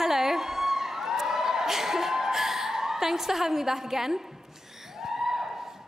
hello. Thanks for having me back again.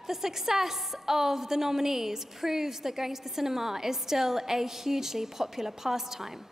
The success of the nominees proves that going to the cinema is still a hugely popular pastime.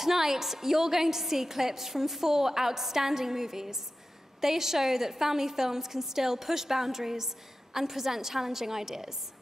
Tonight, you're going to see clips from four outstanding movies. They show that family films can still push boundaries and present challenging ideas.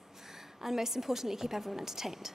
And most importantly, keep everyone entertained.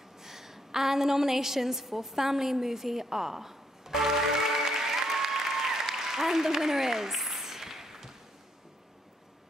And the nominations for Family Movie are. And the winner is.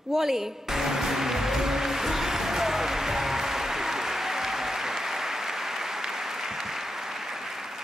WALL-E.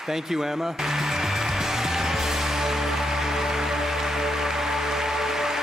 Thank you, Emma.